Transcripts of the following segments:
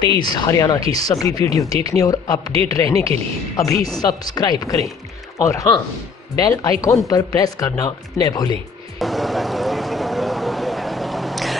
तेज हरियाणा की सभी वीडियो देखने और अपडेट रहने के लिए अभी सब्सक्राइब करें। और हाँ बेल आइकॉन पर प्रेस करना न भूलें।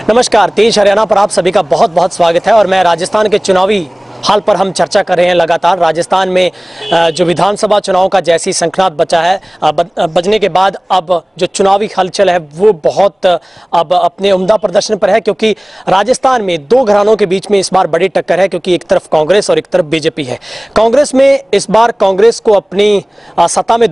नमस्कार तेज हरियाणा पर आप सभी का बहुत बहुत स्वागत है और मैं राजस्थान के चुनावी हाल पर हम चर्चा कर रहे हैं लगातार। राजस्थान में जो विधानसभा चुनाव का जैसी संखनाद बचा है बजने के बाद अब जो चुनावी हलचल है, वो बहुत अब अपने उम्दा प्रदर्शन पर है, क्योंकि राजस्थान में दो घरानों के बीच में इस बार बड़ी टक्कर है, क्योंकि एक तरफ़ कांग्रेस और एक तरफ़ बीजेपी है। कांग्रेस में इस बार कांग्रेस को अपनी सत्ता में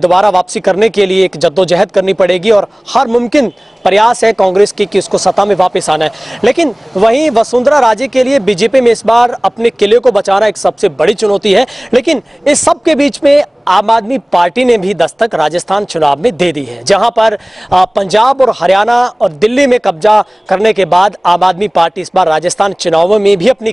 दोबारा वापसी करने के लिए एक जद्दोजहद करनी पड़ेगी और हर मुमकिन प्रयास है कांग्रेस की कि उसको सत्ता में वापस आना है। लेकिन वहीं वसुंधरा राजे के लिए बीजेपी में इस बार अपने किले को बचाना एक सबसे बड़ी चुनौती है। लेकिन इस सब के बीच में आम आदमी पार्टी ने भी दस्तक राजस्थान चुनाव में दे दी है, जहाँ पर पंजाब और हरियाणा और दिल्ली में कब्जा करने के बाद आम आदमी पार्टी इस बार राजस्थान चुनावों में भी अपनी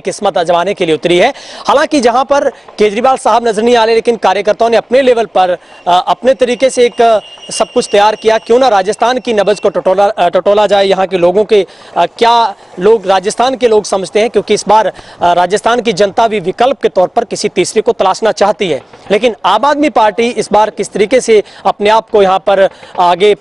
किस्मत आजमाने के लिए उतरी है। हालाँकि जहाँ पर केजरीवाल साहब नज़र नहीं आ रहे, लेकिन कार्यकर्ताओं ने अपने लेवल पर अपने तरीके से एक सब कुछ तैयार किया। क्यों ना राजस्थान की नब्ज को टटोला टटोला जाए, यहाँ के लोगों के क्या लोग राजस्थान के लोग समझते हैं? क्योंकि इस बार राजस्थान की जनता भी विकल्प के तौर पर किसी तीसरे को तलाशना चाहती है। लेकिन आम आदमी पार्टी इस बार किस तरीके से अपने आप को यहाँ पर आगे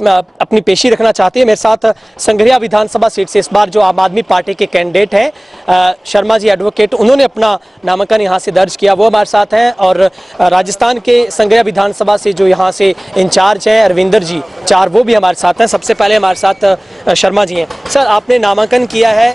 अपनी पेशी रखना चाहती है? मेरे साथ संघरिया विधानसभा सीट से इस बार जो आम आदमी पार्टी के कैंडिडेट हैं शर्मा जी एडवोकेट उन्होंने अपना नामांकन यहाँ से दर्ज किया। वो हमारे साथ हैं और राजस्थान के संघरिया विधानसभा से जो यहाँ से इंचार्ज हैं, अरविंदर जी, चार वो भी हमारे साथ हैं। सबसे पहले हमारे साथ शर्मा जी हैं। सर, आपने नामांकन किया है?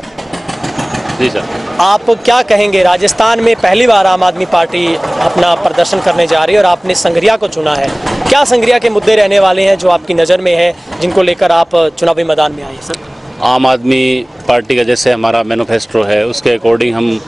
जी सर। आप क्या कहेंगे? राजस्थान में पहली बार आम आदमी पार्टी अपना प्रदर्शन करने जा रही है और आपने संग्रिया को चुना है। क्या संग्रिया के मुद्दे रहने वाले हैं जो आपकी नज़र में है जिनको लेकर आप चुनावी मैदान में आए सर? आम आदमी पार्टी का जैसे हमारा मैनिफेस्टो है उसके अकॉर्डिंग हम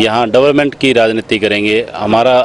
यहाँ डेवलपमेंट की राजनीति करेंगे। हमारा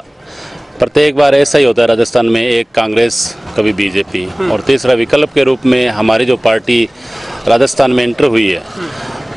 प्रत्येक बार ऐसा ही होता है राजस्थान में एक कांग्रेस कभी बीजेपी और तीसरा विकल्प के रूप में हमारी जो पार्टी राजस्थान में एंटर हुई है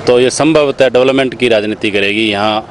तो ये संभवतः डेवलपमेंट की राजनीति करेगी। यहाँ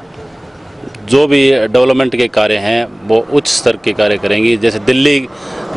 जो भी डेवलपमेंट के कार्य हैं, वो उच्च स्तर के कार्य करेंगी। जैसे दिल्ली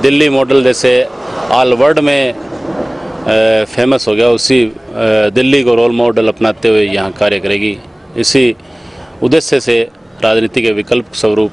दिल्ली मॉडल जैसे ऑल वर्ल्ड में फ़ेमस हो गया, उसी दिल्ली को रोल मॉडल अपनाते हुए यहाँ कार्य करेगी। इसी उद्देश्य से राजनीति के विकल्प स्वरूप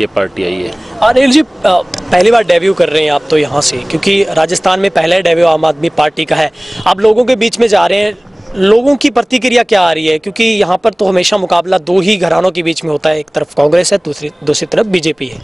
ये पार्टी आई है। अनिल जी पहली बार डेब्यू कर रहे हैं आप तो यहाँ से, क्योंकि राजस्थान में पहला डेब्यू आम आदमी पार्टी का है। आप लोगों के बीच में जा रहे हैं लोगों की प्रतिक्रिया क्या आ रही है? क्योंकि यहाँ पर तो हमेशा मुकाबला दो ही घरानों के बीच में होता है। एक तरफ़ कांग्रेस है दूसरी दूसरी तरफ़ बीजेपी है।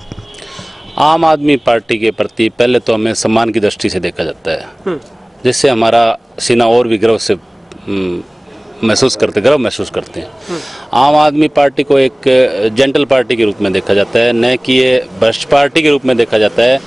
आम आदमी पार्टी के प्रति पहले तो हमें सम्मान की दृष्टि से देखा जाता है। जिससे हमारा सीना और भी गर्व से हम्म, महसूस करते गर्व महसूस करते हैं। आम आदमी पार्टी को एक जेंटल पार्टी के रूप में देखा जाता है न कि ये भ्रष्ट पार्टी के रूप में देखा जाता है।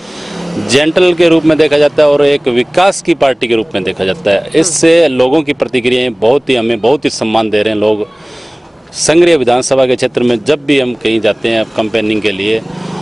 जेंटल के रूप में देखा जाता है और एक विकास की पार्टी के रूप में देखा जाता है। इससे लोगों की प्रतिक्रियाएँ बहुत ही हमें बहुत ही सम्मान दे रहे हैं लोग। संग्रह विधानसभा के क्षेत्र में जब भी हम कहीं जाते हैं कंपेनिंग के लिए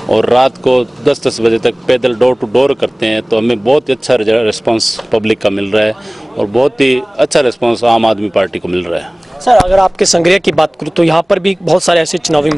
और रात को 10-10 बजे तक पैदल डोर टू डोर करते हैं तो हमें बहुत ही अच्छा रिस्पांस पब्लिक का मिल रहा है और बहुत ही अच्छा रिस्पांस आम आदमी पार्टी को मिल रहा है। सर, अगर आपके संग्रह की बात करूँ तो यहाँ पर भी बहुत सारे ऐसे चुनावी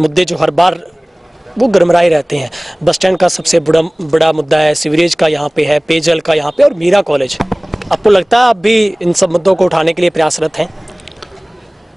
मुद्दे जो हर बार वो गरमराए रहते हैं। बस स्टैंड का सबसे बड़ा बड़ा मुद्दा है सीवरेज का यहाँ पे है पेयजल का यहाँ पे और मीरा कॉलेज। आपको लगता है आप भी इन सब मुद्दों को उठाने के लिए प्रयासरत हैं?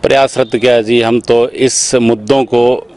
प्रयासरत क्या जी? हम तो इस मुद्दों को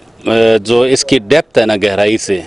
जो इसकी डेप्थ है ना गहराई से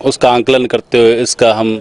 उसका आंकलन करते हुए इसका हम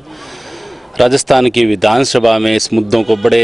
राजस्थान की विधानसभा में इस मुद्दों को बड़े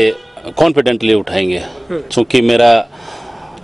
कॉन्फिडेंटली उठाएँगे। क्योंकि मेरा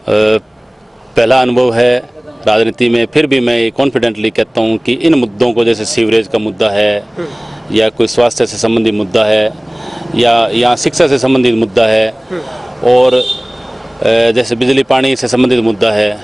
पहला अनुभव है राजनीति में, फिर भी मैं ये कॉन्फिडेंटली कहता हूँ कि इन मुद्दों को, जैसे सीवरेज का मुद्दा है, या कोई स्वास्थ्य से संबंधित मुद्दा है, या यहाँ शिक्षा से संबंधित मुद्दा है, और जैसे बिजली पानी से संबंधित मुद्दा है,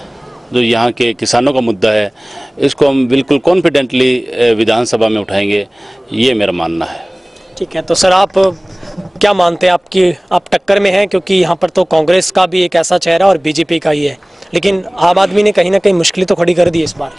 जो यहाँ के किसानों का मुद्दा है, इसको हम बिल्कुल कॉन्फिडेंटली विधानसभा में उठाएँगे, ये मेरा मानना है। ठीक है तो सर आप, क्या मानते हैं आपकी आप टक्कर में हैं? क्योंकि यहाँ पर तो कांग्रेस का भी एक ऐसा चेहरा और बीजेपी का ही है। लेकिन आम आदमी ने कहीं ना कहीं मुश्किलें तो खड़ी कर दी इस बार।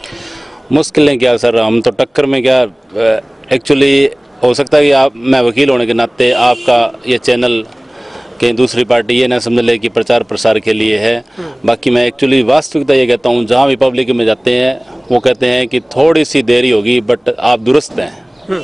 मुश्किलें क्या सर हम तो टक्कर में क्या एक्चुअली हो सकता है कि आप मैं वकील होने के नाते आपका ये चैनल कहीं दूसरी पार्टी ये ना समझ ले कि प्रचार प्रसार के लिए है। बाकी मैं एक्चुअली वास्तविकता ये कहता हूँ जहाँ भी पब्लिक में जाते हैं वो कहते हैं कि थोड़ी सी देरी होगी बट आप दुरुस्त हैं।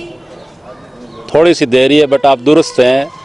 थोड़ी सी देरी है बट आप दुरुस्त हैं।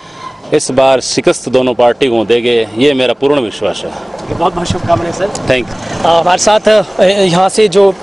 इस बार शिकस्त दोनों पार्टी को देंगे ये मेरा पूर्ण विश्वास है। बहुत बहुत शुभकामनाएँ सर। थैंक यू हमारे साथ यहाँ से जो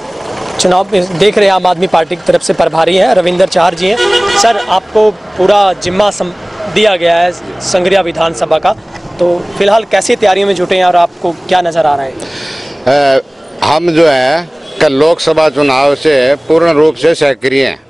चुनाव देख रहे हैं आम आदमी पार्टी की तरफ़ से प्रभारी हैं रविंदर चार जी हैं। सर आपको पूरा जिम्मा सम, दिया गया है संग्रिया विधानसभा का। तो फ़िलहाल कैसी तैयारियों में जुटे हैं और आपको क्या नज़र आ रहा है? अ, हम जो है कल लोकसभा चुनाव से पूर्ण रूप से सक्रिय हैं।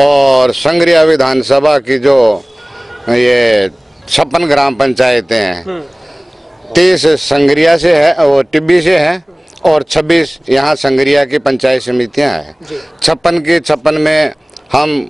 और संग्रिया विधानसभा की जो ये छप्पन ग्राम पंचायतें हैं। तीस संगरिया से है और टिब्बी से है और छब्बीस यहाँ संगरिया की पंचायत समितियाँ हैं। छप्पन की छप्पन में हम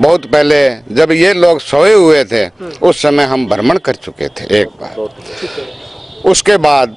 बहुत पहले जब ये लोग सोए हुए थे उस समय हम भ्रमण कर चुके थे एक बार। उसके बाद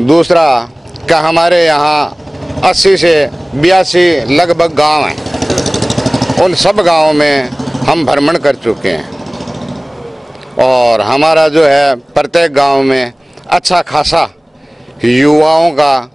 दूसरा का हमारे यहाँ 80 से बयासी लगभग गाँव हैं। उन सब गाँवों में हम भ्रमण कर चुके हैं। और हमारा जो है प्रत्येक गाँव में अच्छा खासा युवाओं का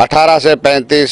18 से 35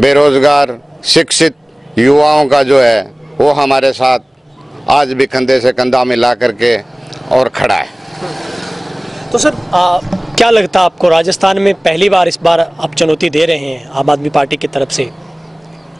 बेरोजगार शिक्षित युवाओं का जो है वो हमारे साथ आज भी कंधे से कंधा मिला करके और खड़ा है। तो सर आ, क्या लगता है आपको राजस्थान में पहली बार इस बार आप चुनौती दे रहे हैं आम आदमी पार्टी की तरफ़ से?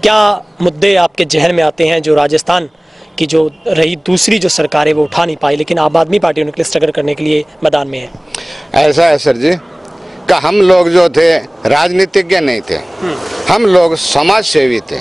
क्या मुद्दे आपके जहन में आते हैं जो राजस्थान की जो रही दूसरी जो सरकार है वो उठा नहीं पाई लेकिन आम आदमी पार्टी उनके लिए स्ट्रगल करने के लिए मैदान में है। ऐसा है सर जी का हम लोग जो थे राजनीतिज्ञ नहीं थे। हम लोग समाज सेवी थे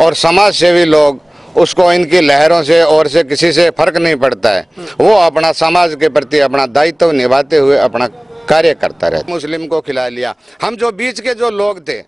और समाज सेवी लोग उसको इनकी लहरों से और से किसी से फ़र्क नहीं पड़ता है। वो अपना समाज के प्रति अपना दायित्व निभाते हुए अपना कार्य करता रहता मुस्लिम को खिला लिया। हम जो बीच के जो लोग थे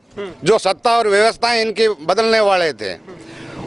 जो सत्ता और व्यवस्थाएँ इनकी बदलने वाले थे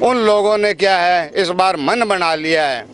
उन लोगों ने क्या है इस बार मन बना लिया है।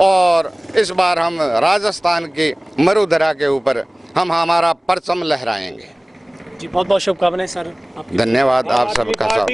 और इस बार हम राजस्थान की मरुधरा के ऊपर हम हमारा परचम लहराएँगे। जी बहुत बहुत शुभकामनाएँ सर धन्यवाद आप सबका सब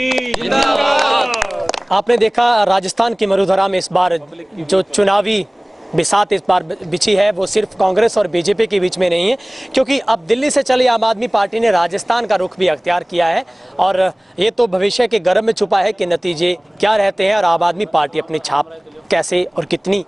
आपने देखा राजस्थान की मरुधरा में इस बार जो चुनावी बिसात इस बार बिछी है, वो सिर्फ़ कांग्रेस और बीजेपी के बीच में नहीं है, क्योंकि अब दिल्ली से चली आम आदमी पार्टी ने राजस्थान का रुख भी अख्तियार किया है, और ये तो भविष्य के गर्भ में छुपा है कि नतीजे क्या रहते हैं और आम आदमी पार्टी अपनी छाप कैसे और कितनी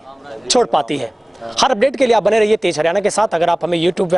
छोड़ पाती है। हर अपडेट के लिए आप बने रहिए तेज हरियाणा के साथ। अगर आप हमें यूट्यूब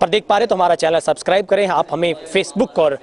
पर देख पा रहे तो हमारा चैनल सब्सक्राइब करें, आप हमें फेसबुक और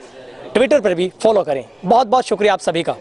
ट्विटर पर भी फॉलो करें। बहुत बहुत शुक्रिया आप सभी का।